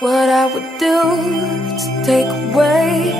what I would do to take away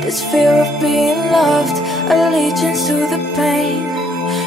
this fear of being loved, allegiance to the pain.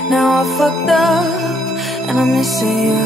Now I fucked up and I'm missing you.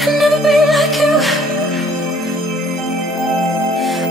I'll never be like you.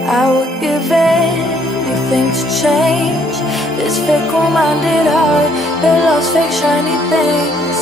I would give anything to change this fickle-minded heart that loves fake shiny things.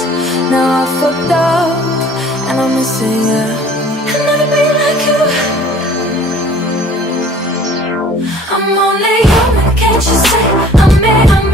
Now I fucked up and I'm missing you. I'll never be like you. I'm only human, can't you see? I made, I